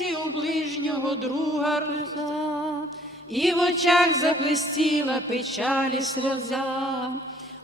серці у ближнього друга роза, і в очах заблистіла печаль і сльоза.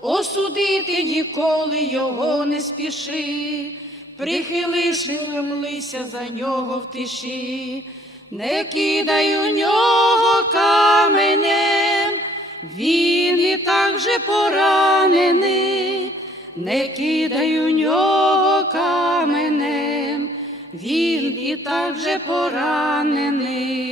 Осудити ніколи його не спіши, прихиливши, млися за нього в тиші, не кидай у нього каменем, він і так же поранений, не кидай у нього каменем, він і так же поранений.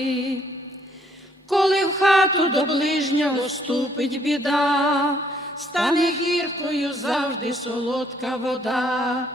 Коли в хату до ближнього ступить біда, стане гіркою завжди солодка вода.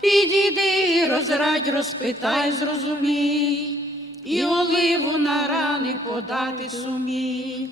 Підійди, розрадь, розпитай, зрозумій, і оливу на рани подати сумій.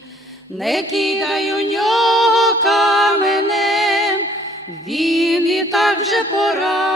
Не кидай у нього каменем, він і так вже поранений,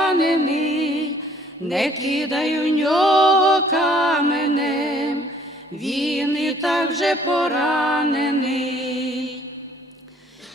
не кидай у нього каменем, він і так вже поранений.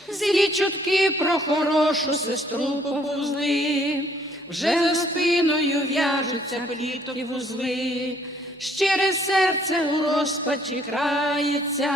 Злі чутки про хорошу сестру поповзли, вже за спиною в'яжуться пліток і вузли, щире серце у розпачі крається,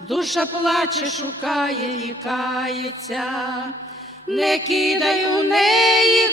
душа плаче, шукає і кається, не кидай у неї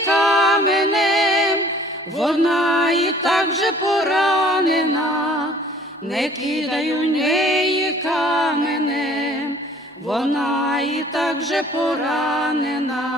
поранена, не кидай у неї каменем, вона і так же поранена.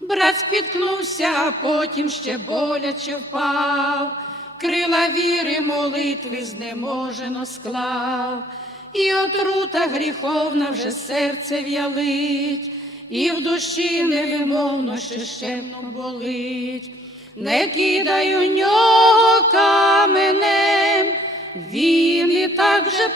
Брат спіткнувся, а потім ще боляче впав, крила віри молитви знеможено склав, і отрута гріховна вже серце в'ялить, і в душі невимовно щещемно болить. Не кидай у нього каменем, він і так же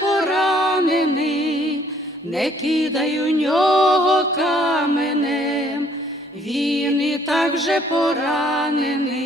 поранений, не кидай у нього каменем, він і так же поранений.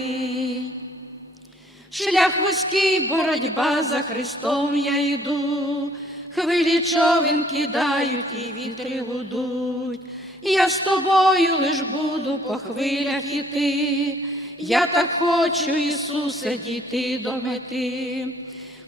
Шлях вузький, боротьба за Христом я йду, хвилі човен кидають і вітри гудуть. Я з тобою лиш буду по хвилях іти. Я так хочу, Ісусе, дійти до мети.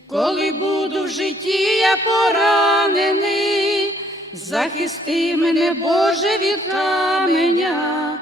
Коли буду в житті я поранений, захисти мене, Боже, від каменя,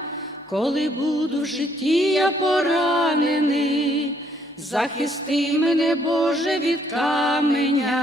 коли буду в житті я поранений, захисти мене, Боже, від каменя,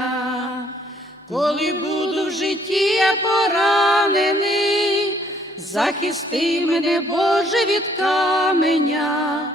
коли буду в житті я поранений, захисти мене, Боже, від каменя,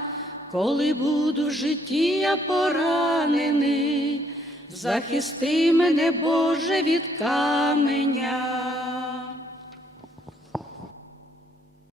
коли буду в житті я поранений, захисти мене, Боже, від каменя.